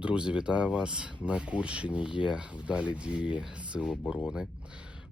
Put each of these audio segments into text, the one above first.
Друзі, вітаю вас. На Курщині є вдалі дії Сил оборони.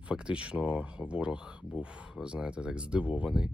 Фактично, ворог був, знаєте, так здивований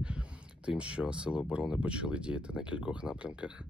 тим, що Сили оборони почали діяти на кількох напрямках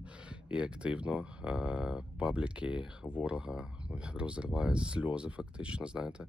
і активно. Е, Пабліки ворога розривають сльози, фактично, знаєте,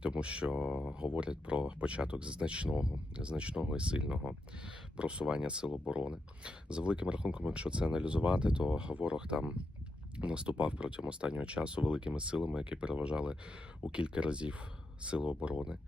тому що говорять про початок значного, значного і сильного просування сил оборони. За великим рахунком, якщо це аналізувати, то ворог там наступав протягом останнього часу великими силами, які переважали у кілька разів сили оборони.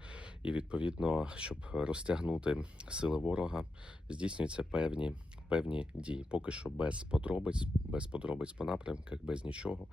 І відповідно, щоб розтягнути сили ворога, здійснюються певні. Певні дії, поки що без подробиць, без подробиць по напрямках, без нічого.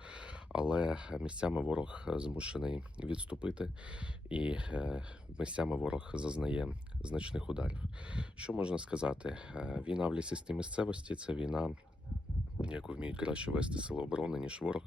Але місцями ворог змушений відступити, і е, місцями ворог зазнає значних ударів. Що можна сказати? Е, Війна в лісистій місцевості це війна, яку вміють краще вести сили оборони, ніж ворог,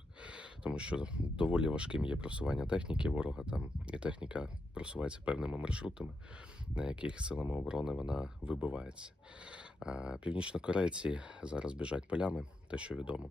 тому що доволі важким є просування техніки ворога там, і техніка просувається певними маршрутами, на яких силами оборони вона вибивається. Північнокорейці зараз біжать полями, те, що відомо.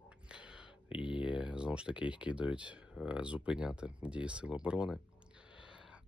І знову ж таки їх кидають е, зупиняти дії сил оборони.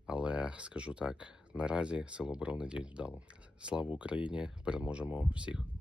Але скажу так: наразі сили оборони діють вдало. Слава Україні! Переможемо всіх!